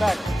拜。